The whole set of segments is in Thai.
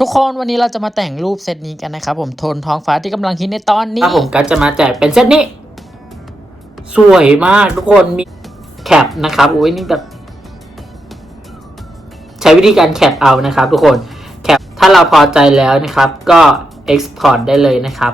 ทุกคนวันนี้เราจะมาแต่งรูปเซตนี้กันนะครับผมโทนท้องฟ้าที่กำลังฮิตในตอนนี้ถ้าผมก็จะมาแจกเป็นเซตนี้ สวยมากทุกคนมีแคปนะครับโอ้ยนี่แบบ ใช้วิธีการแคปเอานะครับ ทุกคนแคปถ้าเราพอใจแล้วนะครับ ก็ Export ได้เลยนะครับ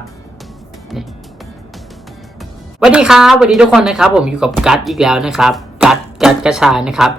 สวัสดีครับสวัสดีทุกคนนะครับ ผมอยู่กับกัดอีกแล้วนะครับ กัดกัดกระชายนะครับ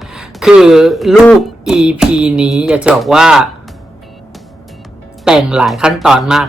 คือรูป EP นี้อยากจะบอกว่า แต่งหลายขั้นตอนมาก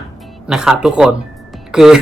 นะครับ ทุกคนคือ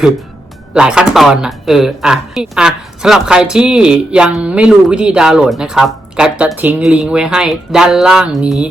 หลายขั้นตอนนะเอออะอะสำหรับใครที่ยังไม่รู้วิธีดาวน์โหลดนะครับก็จะทิ้งลิงก์ไว้ให้ด้านล่างนี้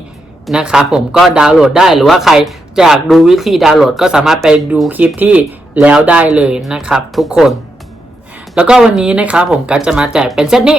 นะครับผมก็ดาวน์โหลดได้หรือว่าใครอยากดูวิธีดาวน์โหลดก็สามารถไปดูคลิปที่แล้วได้เลยนะครับ ทุกคน แล้วก็วันนี้นะครับผมก็จะมาแจกเป็นเซตนี้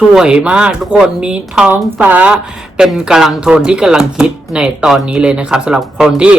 สวยมากทุกคนมีท้องฟ้า เป็นกำลังโทนที่กำลังฮิตในตอนนี้เลยนะครับสำหรับคนที่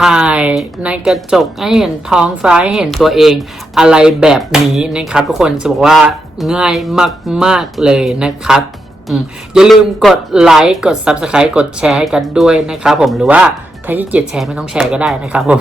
ถ่ายในกระจกให้เห็นท้องฟ้าให้เห็นตัวเองอะไรแบบนี้นะครับ ทุกคนจะบอกว่าง่ายมาก ๆ เลยนะครับอย่าลืมกดไลค์กด Subscribe กดแชร์ให้กันด้วยนะครับผมหรือว่าถ้าที่เกียจแชร์ไม่ต้องแชร์ก็ได้นะครับผม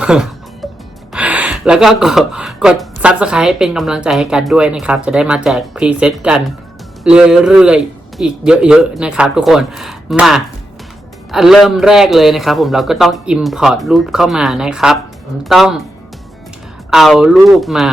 แล้วก็กดกด Subscribe เป็นกำลังใจให้กันด้วยนะครับ จะได้มาแจกพรีเซตกัน เรื่อยๆ อีกเยอะๆนะครับ ทุกคนมาเริ่มแรกเลยนะครับ ผมเราก็ต้อง Import รูปเข้ามานะครับ ผมต้องเอารูปมา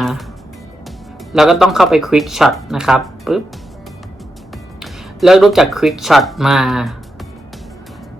แล้วก็ต้องเข้าไป Quick Shot นะครับปึ๊บเลือกรูปจาก Quick Shot มา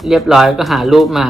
เรียบร้อยก็หารูปมา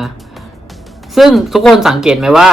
ซึ่งทุกคนสังเกตไหมว่า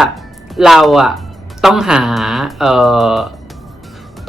เราอะต้องหาเอ่อ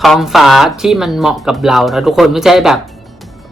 ท้องฟ้าที่มันเหมาะกับเรานะทุกคนไม่ใช่แบบ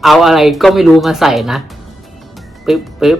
เอาอะไรก็ไม่รู้มาใส่นะปึ๊บปึ๊บ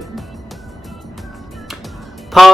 พอ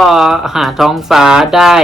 หาท้องฟ้าได้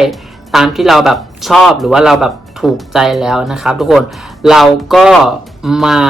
ตามที่เราแบบชอบหรือว่าเราแบบถูกใจแล้วนะครับ ทุกคนเราก็มา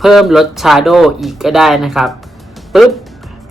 เพิ่มลดชาโดอีกก็ได้นะครับปึ๊บ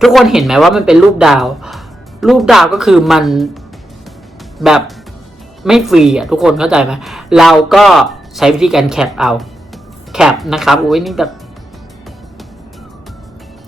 ทุกคนเห็นไหมว่ามันเป็นรูปดาว รูปดาวก็คือมันแบบไม่ฟรีอะทุกคนเข้าใจไหมเราก็ ใช้วิธีการแคปเอาแคปนะครับอุ้ยนี่แบบ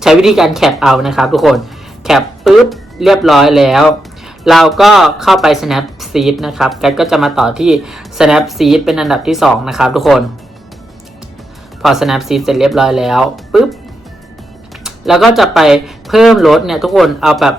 ใช้วิธีการแคปเอานะครับ ทุกคนแคปปุ๊บเรียบร้อยแล้ว เราก็เข้าไป Snapseed นะครับกันก็จะมาต่อที่ Snapseed เป็นอันดับที่ 2 นะครับ ทุกคน พอ Snapseed เสร็จเรียบร้อยแล้วปุ๊บแล้วก็จะไปเพิ่มลดเนี่ยทุกคนเอาแบบ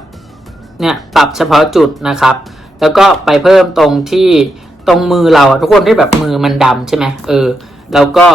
เนี่ยปรับเฉพาะจุดนะครับ แล้วก็ไปเพิ่มตรงที่ ตรงมือเราทุกคนที่แบบมือมันดำใช่ไหมเออแล้วก็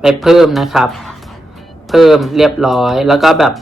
ไปเพิ่มนะครับ เพิ่มเรียบร้อย แล้วก็แบบ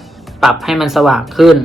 ปรับให้มันสว่างขึ้น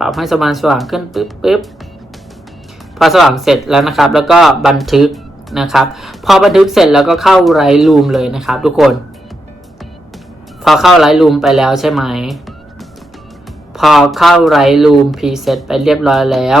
ปรับให้สว่างสว่างขึ้นปึ๊บปึ๊บพอสว่างเสร็จแล้วนะครับ แล้วก็บันทึกนะครับ พอบันทึกเสร็จแล้วก็เข้าไรลูมเลยนะครับ ทุกคน พอเข้าไรลูมไปแล้วใช่ไหม พอเข้าไรลูมพรีเซตไปเรียบร้อยแล้ว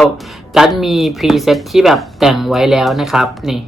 กันมีพรีเซตที่แบบแต่งไว้แล้วนะครับ นี่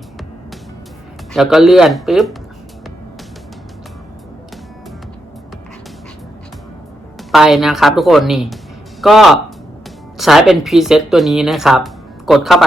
แล้วก็เลื่อนปุ๊บ ไปนะครับทุกคนนี่ ก็ใช้เป็นพรีเซตตัวนี้นะครับ กดเข้าไป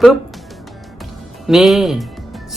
ปุ๊บ นี่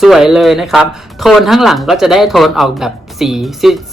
สวยเลยนะครับ โทนทั้งหลังก็จะได้โทนออกแบบสี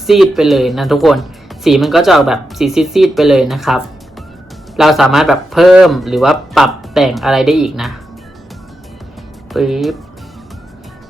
ซีดๆไปเลยนะทุกคน สีมันก็จะออกแบบสีซีดๆไปเลยนะครับ เราสามารถแบบเพิ่มหรือว่าปรับแต่งอะไรได้อีกนะปึ๊บ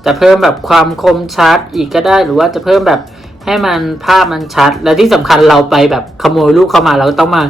จะเพิ่มแบบความคมชัดอีกก็ได้หรือว่าจะเพิ่มแบบให้มันภาพมันชัด และที่สำคัญเราไปแบบขโมยรูปเข้ามาเราก็ต้องมา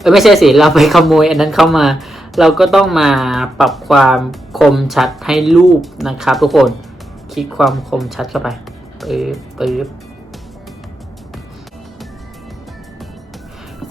เออไม่ใช่สิเราไปขโมยอันนั้นเข้ามา เราก็ต้องมาปรับความคมชัดให้รูปนะครับ ทุกคนคลิกความคมชัดเข้าไปปึ๊บปึ๊บ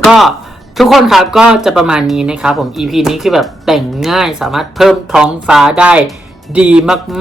ก็ทุกคนครับก็จะประมาณนี้นะครับผม EP นี้คือแบบแต่งง่ายสามารถเพิ่มท้องฟ้าได้ดี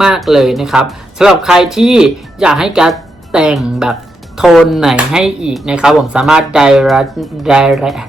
มาก ๆ เลยนะครับสำหรับใครที่อยากให้การแต่งแบบโทนไหนให้อีกนะครับ ผมสามารถ direct direct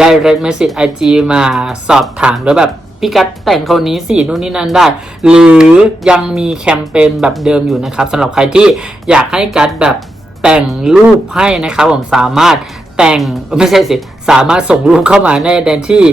direct message IG มาสอบถามแล้วแบบพี่กัดแต่งโทนนี้สีนู่นนี่นั่นได้ หรือยังมีแคมเปญแบบเดิมอยู่นะครับสำหรับใครที่อยากให้กัดแบบแต่งรูปให้นะครับผมสามารถ แต่งไม่ใช่สิ สามารถส่งรูปเข้ามาในแดนที่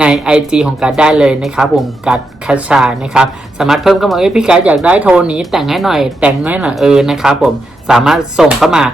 ใน IG ของกัดได้เลยนะครับผมกัดคาชานะครับสามารถเพิ่มเข้ามาเอ้ยพี่กัดอยากได้โทนนี้แต่งให้หน่อยแต่งให้หน่อยเออนะครับผมสามารถส่งเข้ามา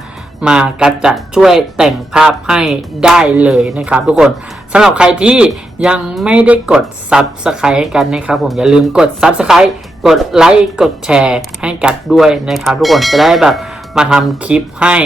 มากัดจะช่วยแต่งภาพให้ได้เลยนะครับ ทุกคนสำหรับใครที่ยังไม่ได้กด Subscribe ให้กันนะครับ ผมอย่าลืมกด Subscribe กดไลค์กดแชร์ให้กัดด้วยนะครับ ทุกคนจะได้แบบมาทำคลิปให้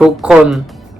ทุกคน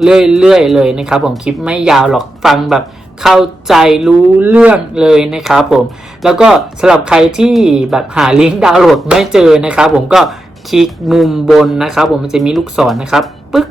เรื่อยๆเลยนะครับผมคลิปไม่ยาวหรอกฟังแบบเข้าใจรู้เรื่องเลยนะครับผมแล้วก็สำหรับใครที่แบบหาลิงก์ดาวน์โหลดไม่เจอนะครับ ผมก็คลิกมุมบนนะครับ ผมมันจะมีลูกศรนะครับปึ๊ก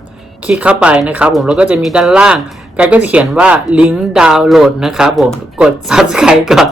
คลิกเข้าไปนะครับ ผมแล้วก็จะมีด้านล่างกันก็จะเขียนว่าลิงก์ดาวน์โหลดนะครับผมกด subscribe ก่อน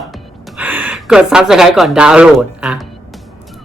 กด subscribe ก่อนดาวน์โหลดอะ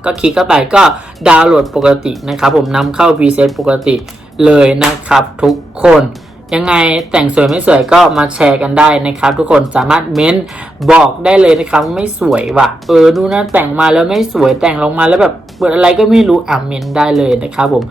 ก็คลิกเข้าไปก็ดาวน์โหลดปกตินะครับ ผมนำเข้า preset ปกติ เลยนะครับทุกคนยังไงแต่งสวยไม่สวยก็มาแชร์กันได้นะครับ ทุกคนสามารถเม้นบอกได้เลยนะครับไม่สวยว่ะ เออดูนะแต่งมาแล้วไม่สวยแต่งลงมาแล้วแบบเปิดอะไรก็ไม่รู้อะเม้นได้เลยนะครับผม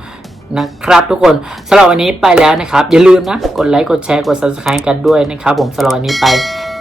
นะครับทุกคนสำหรับวันนี้ไปแล้วนะครับ อย่าลืมนะ กดไลค์กดแชร์กด subscribe กันด้วยนะครับ ผมสำหรับวันนี้ไป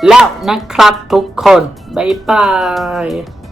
แล้วนะครับทุกคนบ๊ายบาย